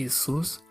Ісус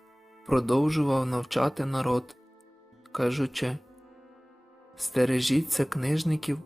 продовжував навчати народ, кажучи, Стережіться книжників,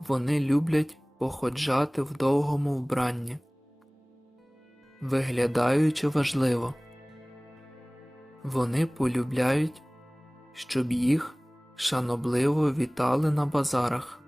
вони люблять походжати в довгому вбранні, виглядаючи важливо. Вони полюбляють, щоб їх шанобливо вітали на базарах,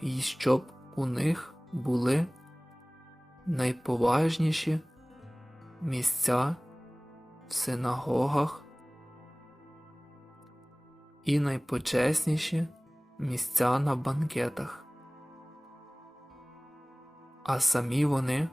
і щоб у них були найповажніші місця в синагогах і найпочесніші місця на банкетах. А самі вони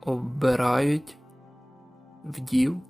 оббирають вдів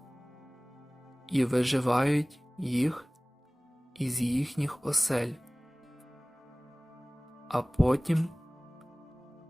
і виживають їх із їхніх осель, а потім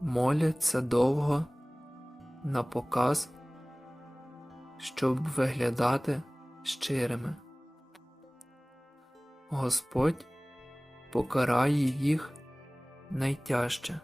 моляться довго на показ, щоб виглядати щирими. Господь покарає їх найтяжче.